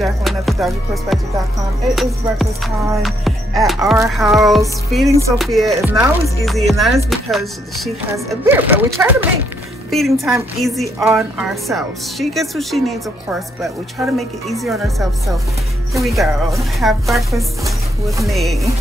Jacquelyn at thedoggyperspective.com. It is breakfast time at our house. Feeding Sophia is not always easy, and that is because she has a beard. But we try to make feeding time easy on ourselves. She gets what she needs, of course, but we try to make it easy on ourselves. So here we go. Have breakfast with me.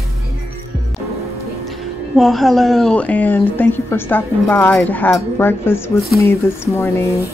Well, hello, and thank you for stopping by to have breakfast with me this morning.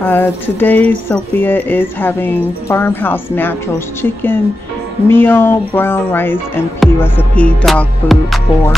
Uh, today, Sophia is having Farmhouse Naturals chicken, meal, brown rice, and pea recipe dog food for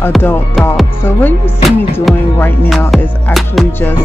adult dogs. So what you see me doing right now is actually just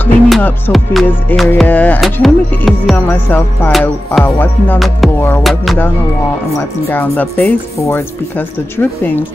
cleaning up Sophia's area. I try to make it easy on myself by uh, wiping down the floor, wiping down the wall, and wiping down the baseboards because the drippings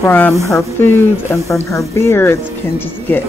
from her foods and from her beards can just get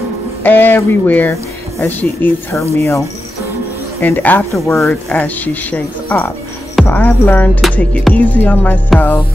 everywhere as she eats her meal and afterwards as she shakes off. So I have learned to take it easy on myself,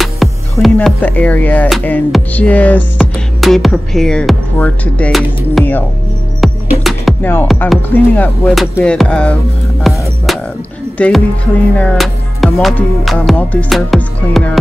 clean up the area, and just be prepared for today's meal. Now I'm cleaning up with a bit of, of uh, daily cleaner, a multi a multi-surface cleaner,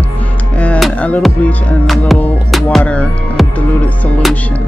and a little bleach and a little water diluted solution.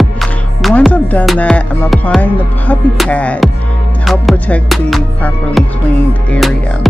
Once I've done that, I'm applying the puppy pad to help protect the properly cleaned area.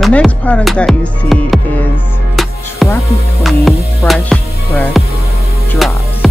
The next product that you see is Clean Fresh Breath Drops.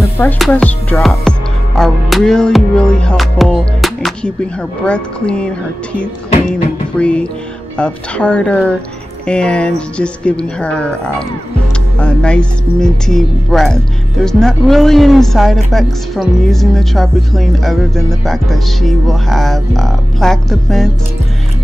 The Fresh Breath Drops are really, really helpful in keeping her breath clean, her teeth clean and free of tartar, and just giving her um, a nice minty breath. There's not really any side effects from using the TropiClean other than the fact that she will have uh, plaque defense,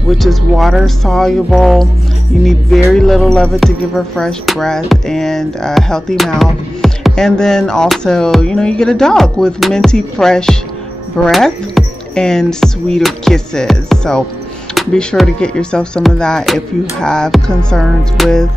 which is water soluble. You need very little of it to give her fresh breath and a healthy mouth. And then also, you know, you get a dog with minty fresh breath and sweeter kisses. So be sure to get yourself some of that if you have concerns with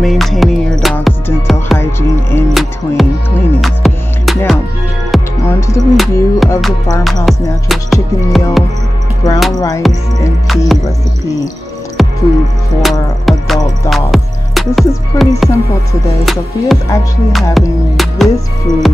maintaining your dog's dental hygiene in between cleanings. Now, on to the review of the Farmhouse Naturals chicken meal, brown rice, and pea recipe food for adult dogs. This is pretty simple today. Sophia's actually having this food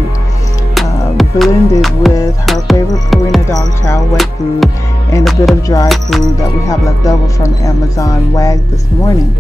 uh, blended with her favorite Purina dog chow wet food and a bit of dry food that we have left over from Amazon Wag this morning.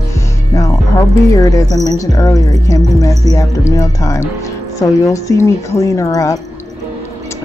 Now, her beard, as I mentioned earlier, it can be messy after mealtime, so you'll see me clean her up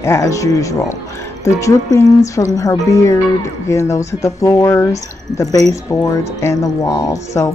as usual. The drippings from her beard, again, those hit the floors, the baseboards, and the walls. So,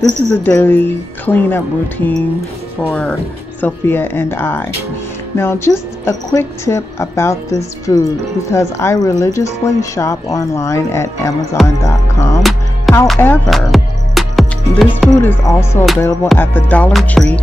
this is a daily cleanup routine for Sophia and I. Now, just a quick tip about this food because I religiously shop online at Amazon.com. However, this food is also available at the Dollar Tree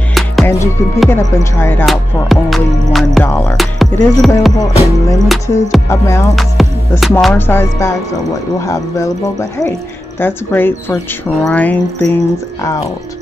and you can pick it up and try it out for only $1. It is available in limited amounts. The smaller size bags are what you'll have available, but hey, that's great for trying things out.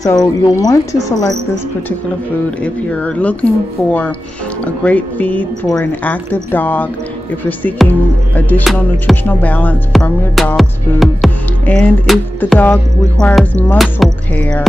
So you'll want to select this particular food if you're looking for a great feed for an active dog, if you're seeking additional nutritional balance from your dog's food, and if the dog requires muscle care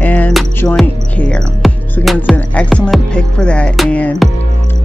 and joint care. So again, it's an excellent pick for that and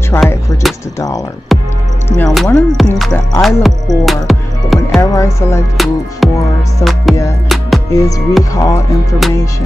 try it for just a dollar. Now, one of the things that I look for whenever I select food for Sophia is recall information.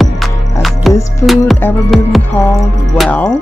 Has this food ever been recalled? Well,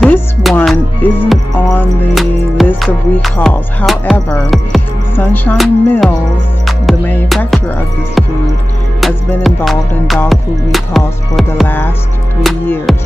this one isn't on the list of recalls. However, Sunshine Mills, the manufacturer of this food, has been involved in dog food recalls for the last three years.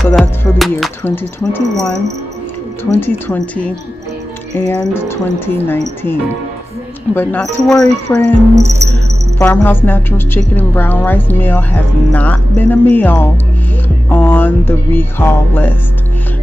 So that's for the year 2021, 2020, and 2019. But not to worry, friends. Farmhouse Naturals chicken and brown rice meal has not been a meal on the recall list.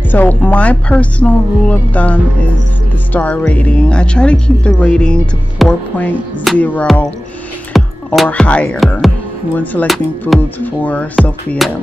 So my personal rule of thumb is star rating. I try to keep the rating to 4.0 or higher when selecting foods for Sophia.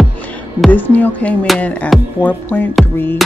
This meal came in at 4.3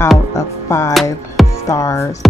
out of 5 stars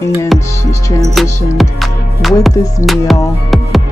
and she's transitioned with this meal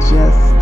fine.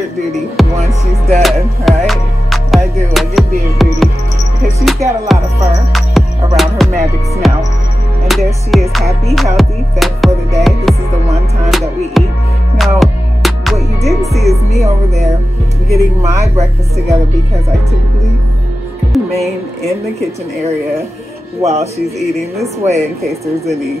In the kitchen area while she's eating this way in case there's any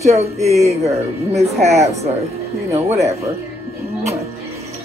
choking or mishaps or, you know, whatever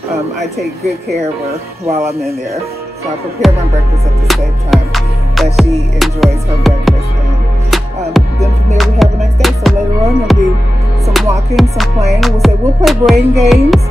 um, I take good care of her while I'm in there. So I prepare my breakfast at the same time that she enjoys her breakfast. And um, then from there we have a nice day. So later on there'll be some walking, some playing. We'll say we'll play brain games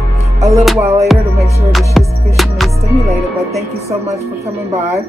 a little while later to make sure that she's sufficiently stimulated. But thank you so much for coming by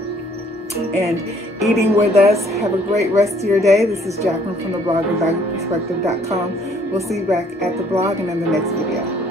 and eating with us. Have a great rest of your day. This is Jacquelyn from the blog, Perspective.com. We'll see you back at the blog and in the next video.